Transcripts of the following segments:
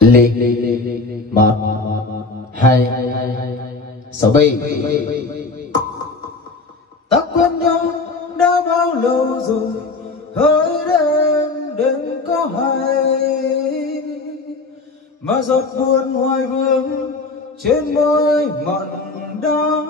Lì Một Hai. Sáu bảy Ta quen nhau đã bao lâu rồi? Hỡi đêm đêm có hay. Mà giọt buồn hoài vương Trên môi mặn đắng.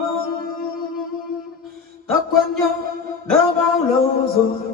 Ta quen nhau đã bao lâu rồi?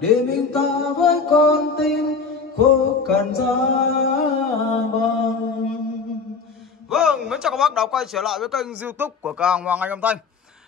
Để mình ta với con tim khô cằn ra bằng Vâng, mến chào các bác đã quay trở lại với kênh youtube của cửa hàng Hoàng Anh Âm Thanh.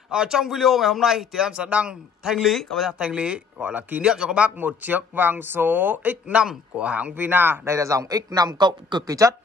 À, Trong video ngày hôm nay thì em sẽ đăng thanh lý các bác nhá, thanh lý gọi là kỷ niệm cho các bác một chiếc vang số X5 của hãng Vina. Đây là dòng X5 cộng cực kỳ chất.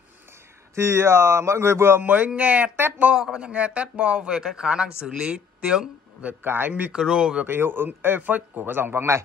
Thì uh, mọi người vừa mới nghe test bo các bác nhá, nghe test bo về cái khả năng xử lý tiếng Về cái micro, về cái hiệu ứng effect của cái dòng vang này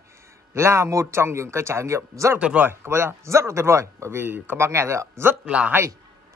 là một trong những cái trải nghiệm rất là tuyệt vời. Các bác nhá, rất là tuyệt vời. Bởi vì các bác nghe thấy ạ, rất là hay.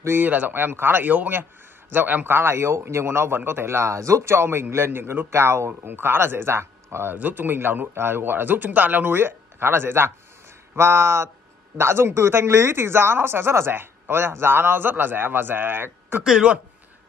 Tuy là giọng em khá là yếu các bác nhé Giọng em khá là yếu nhưng mà nó vẫn có thể là giúp cho mình lên những cái nút cao cũng khá là dễ dàng. À, Giúp chúng mình leo núi, à, gọi là giúp chúng ta leo núi ấy, khá là dễ dàng. Và đã dùng từ thanh lý thì giá nó sẽ rất là rẻ. Các bác nhé Giá nó rất là rẻ và rẻ cực kỳ luôn.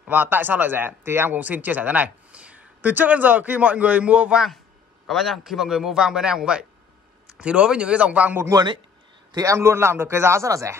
Và tại sao lại rẻ? Thì em cũng xin chia sẻ thế này. Từ trước đến giờ khi mọi người mua vang Các bác nhá, khi mọi người mua vang bên em cũng vậy thì đối với những cái dòng vang một nguồn ấy Thì em luôn làm được cái giá rất là rẻ.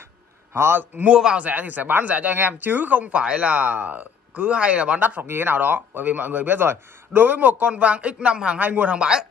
Họ mua vào rẻ thì sẽ bán rẻ cho anh em, chứ không phải là cứ hay là bán đắt hoặc như thế nào đó, bởi vì mọi người biết rồi. Đối với một con vàng X5 hàng hai nguồn hàng bãi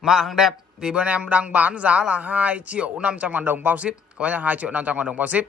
mà hàng đẹp thì bên em đang bán giá là 2 triệu 500 ngàn đồng bao ship. Có nhá 2 triệu 500 ngàn đồng bao ship.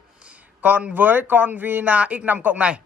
Còn với con Vina X5 cộng này,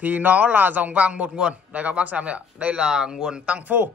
thì nó là dòng vàng một nguồn. Đây các bác xem đây ạ đây là nguồn tăng phô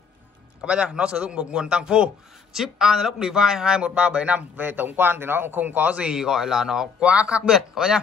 các bác nhá nó sử dụng một nguồn tăng phô chip analog device 21375 về tổng quan thì nó cũng không có gì gọi là nó quá khác biệt các bác nhá.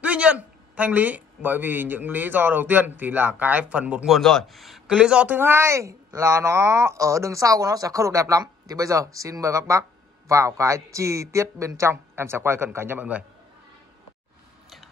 Tuy nhiên thanh lý bởi vì những lý do đầu tiên thì là cái phần một nguồn rồi. Cái lý do thứ hai là nó ở đường sau của nó sẽ không được đẹp lắm. Thì bây giờ xin mời các bác vào cái chi tiết bên trong em sẽ quay cận cảnh cho mọi người.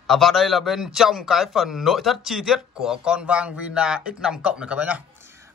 À, và đây là bên trong cái phần nội thất chi tiết của con vang Vina X5 cộng này các bác nhá.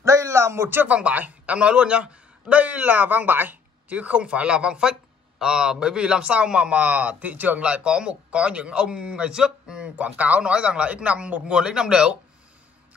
Đây là một chiếc vang bãi, em nói luôn nhá. Đây là vang bãi chứ không phải là vang fake à, bởi vì làm sao mà mà thị trường lại có một có những ông ngày trước ừ, quảng cáo nói rằng là x5 một nguồn x5 đều.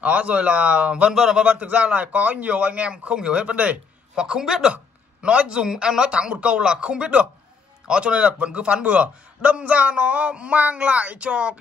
Đó rồi là vân vân vân vân. Thực ra là có nhiều anh em không hiểu hết vấn đề hoặc không biết được. Nói dùng em nói thẳng một câu là không biết được. Đó cho nên là vẫn cứ phán bừa. Đâm ra nó mang lại cho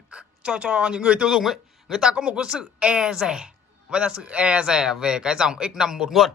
cho cho những người tiêu dùng ấy người ta có một cái sự e rẻ và ra sự e rẻ về cái dòng x5 một nguồn.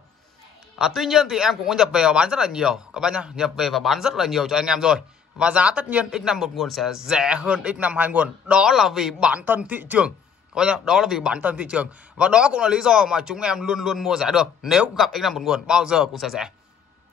À, Tuy nhiên thì em cũng có nhập về và bán rất là nhiều. Các bác nhá Nhập về và bán rất là nhiều cho anh em rồi. Và giá tất nhiên X5 một nguồn sẽ rẻ hơn X5 hai nguồn. Đó là vì bản thân thị trường. Các bác nhá Đó là vì bản thân thị trường. Và đó cũng là lý do mà chúng em luôn luôn mua rẻ được. Nếu gặp X5 một nguồn bao giờ cũng sẽ rẻ.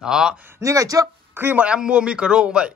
Đó. Như ngày trước khi mà em mua micro cũng vậy.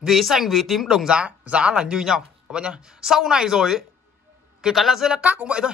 Ví xanh ví tím đồng giá Giá là như nhau. Các bác nhá Sau này rồi ấy Kể cả là dây là cát cũng vậy thôi.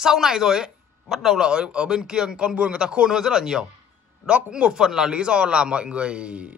Sau này rồi ấy bắt đầu là ở, ở bên kia con buôn người ta khôn hơn rất là nhiều. Đó cũng một phần là lý do là mọi người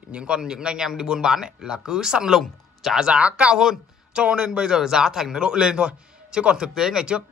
những con những anh em đi buôn bán ấy là cứ săn lùng trả giá cao hơn. Cho nên bây giờ giá thành nó đội lên thôi. Chứ còn thực tế ngày trước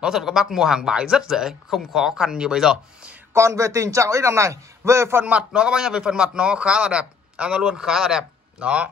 nó thật các bác mua hàng bãi rất dễ không khó khăn như bây giờ. Còn về tình trạng x năm này về phần mặt nó các bác nhá về phần mặt nó khá là đẹp. À, nó luôn khá là đẹp. Đó.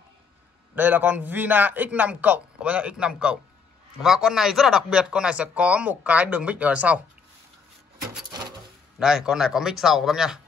Đây là con Vina X5 cộng. Các bác nhá X5 cộng và con này rất là đặc biệt con này sẽ có một cái đường mic ở sau. Đây con này có mic sau các bác nha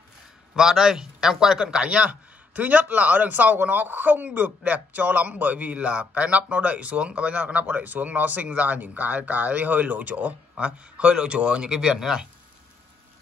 Và đây em quay cận cảnh nhá. Thứ nhất là ở đằng sau của nó không được đẹp cho lắm Bởi vì là cái nắp nó đậy xuống Các bác nhá cái nắp nó đậy xuống nó sinh ra những cái cái hơi lộ chỗ. Đấy, Hơi lộ chỗ ở những cái viền thế này.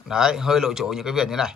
Đấy hơi lộ chỗ những cái viền như này.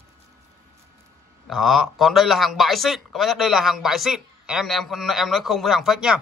Đó Còn đây là hàng bãi xịn Các bác nhá đây là hàng bãi xịn. Em em em nói không với hàng fake nhá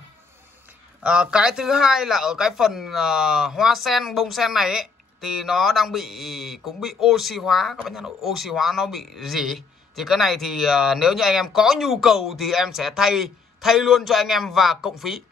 à, Cái thứ hai là ở cái phần à, hoa sen bông sen này ấy thì nó đang bị cũng bị oxy hóa. Các bạn nhá oxy hóa nó bị gì? Thì cái này thì à, nếu như anh em có nhu cầu thì em sẽ thay thay luôn cho anh em và cộng phí.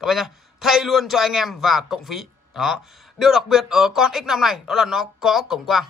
Các bạn nhá thay luôn cho anh em và cộng phí. Đó. Điều đặc biệt ở con X5 này đó là nó có cổng quang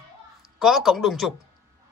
có cổng đồng trục.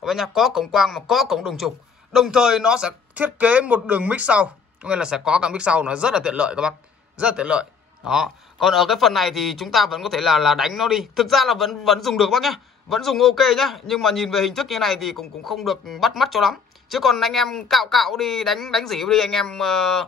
Các bạn nhá có cổng quang mà có cổng đồng trục. Đồng thời nó sẽ thiết kế một đường mic sau có nghĩa là sẽ có cả mic sau nó rất là tiện lợi các bác rất là tiện lợi. Đó. Còn ở cái phần này thì chúng ta vẫn có thể là là đánh nó đi. Thực ra là vẫn vẫn dùng được bác nhé vẫn dùng ok nhá. Nhưng mà nhìn về hình thức như này thì cũng cũng không được bắt mắt cho lắm. Chứ còn anh em cạo cạo đi đánh đánh dỉ đi anh em uh,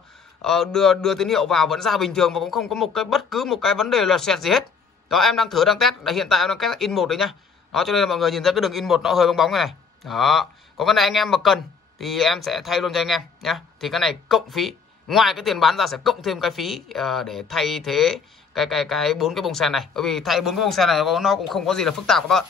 uh, đưa đưa tín hiệu vào vẫn ra bình thường và cũng không có một cái bất cứ một cái vấn đề là sẹt gì hết. Đó em đang thử đang test. Hiện tại em đang test in một đấy nhá. Đó cho nên là mọi người nhìn thấy cái đường in một nó hơi bóng bóng này, này. Đó. Còn cái này anh em mà cần thì em sẽ thay luôn cho anh em nhá. Thì cái này cộng phí ngoài cái tiền bán ra sẽ cộng thêm cái phí uh, để thay thế cái cái cái bốn cái bông sen này. Bởi vì thay bốn cái bông sen này nó cũng không có gì là phức tạp các bạn.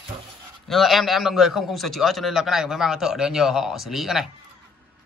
Nhưng mà em em là người không không sửa chữa cho nên là cái này phải mang cái thợ để nhờ họ xử lý cái này.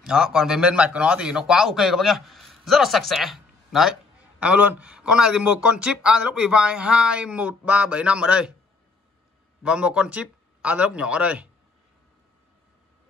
Đó còn về bên mạch của nó thì nó quá ok các bác nhá. Rất là sạch sẽ. Đấy em luôn. Con này thì một con chip analog device 21375 ở đây. Và một con chip analog nhỏ ở đây.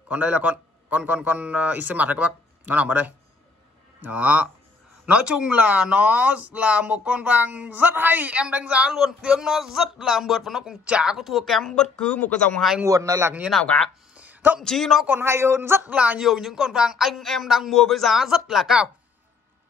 Còn đây là con con con con uh, IC mặt này các bác. Nó nằm ở đây đó. Nói chung là nó là một con vang rất hay. Em đánh giá luôn, tiếng nó rất là mượt Và nó cũng chả có thua kém bất cứ một cái dòng hai nguồn này là như thế nào cả. Thậm chí nó còn hay hơn rất là nhiều những con vang anh em đang mua với giá rất là cao.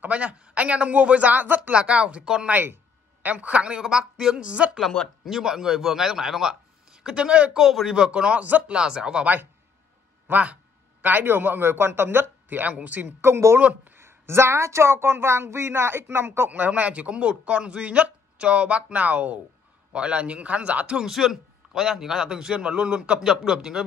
Các bác nhá, Anh em đang mua với giá rất là cao Thì con này, em khẳng định với các bác, tiếng rất là mượt Như mọi người vừa nghe lúc nãy không ạ? Cái tiếng echo và reverb của nó rất là dẻo và bay. Và cái điều mọi người quan tâm nhất Thì em cũng xin công bố luôn. Giá cho con vàng Vina X5 cộng ngày hôm nay em chỉ có một con duy nhất cho bác nào gọi là những khán giả thường xuyên. Các nhá, những khán giả thường xuyên và luôn luôn cập nhật được những cái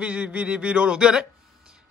video, đầu tiên đấy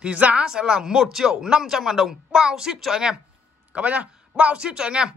thì giá sẽ là 1 triệu 500 ngàn đồng bao ship cho anh em. Các bác nhá bao ship cho anh em.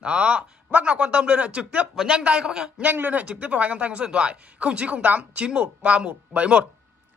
Đó bác nào quan tâm liên hệ trực tiếp và nhanh tay các bác nhá. Nhanh liên hệ trực tiếp vào hành âm thanh của số điện thoại 0908 913171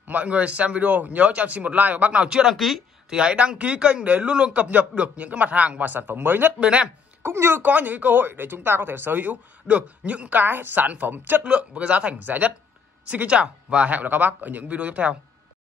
mọi người xem video nhớ cho em xin một like và bác nào chưa đăng ký thì hãy đăng ký kênh để luôn luôn cập nhật được những cái mặt hàng và sản phẩm mới nhất bên em cũng như có những cái cơ hội để chúng ta có thể sở hữu được những cái sản phẩm chất lượng với cái giá thành rẻ nhất. Xin kính chào và hẹn gặp lại các bác ở những video tiếp theo.